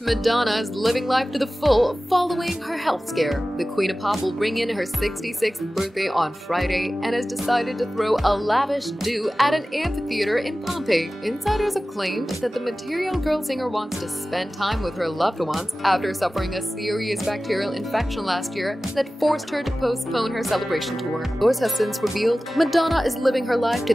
Madonna is living life to the full following her health scare. The Queen of Pop will bring in her 66th birthday on Friday and has decided to throw a lavish do at an amphitheater in Pompeii. Insiders have claimed that the Material Girl singer wants to spend time with her loved ones after suffering a serious bacterial infection last year that forced her to postpone her celebration tour. Source has since revealed Madonna is living her life to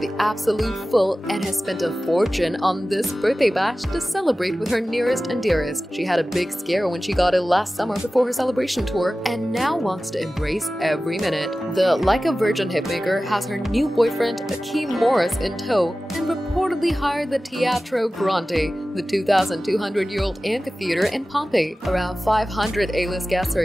the absolute full and has spent a fortune on this birthday bash to celebrate with her nearest and dearest. She had a big scare when she got it last summer before her celebration tour and now wants to embrace every minute. The Like a Virgin hitmaker has her new boyfriend Akeem Morris in tow reportedly hired the Teatro Grande, the 2,200-year-old amphitheater in Pompeii. Around 500 A-list guests are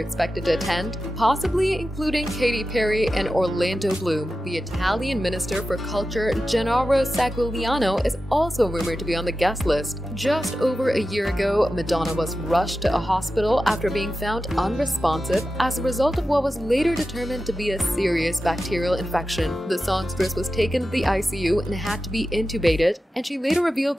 expected to attend, possibly including Katy Perry and Orlando Bloom. The Italian Minister for Culture, Gennaro Sangiuliano, is also rumored to be on the guest list. Just over a year ago, Madonna was rushed to a hospital after being found unresponsive as a result of what was later determined to be a serious bacterial infection. The songstress was taken to the ICU and had to be intubated, intubated, and she later revealed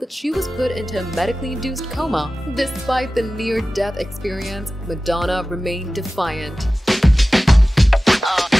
that she was put into a medically induced coma. Despite the near death experience, Madonna remained defiant. Uh.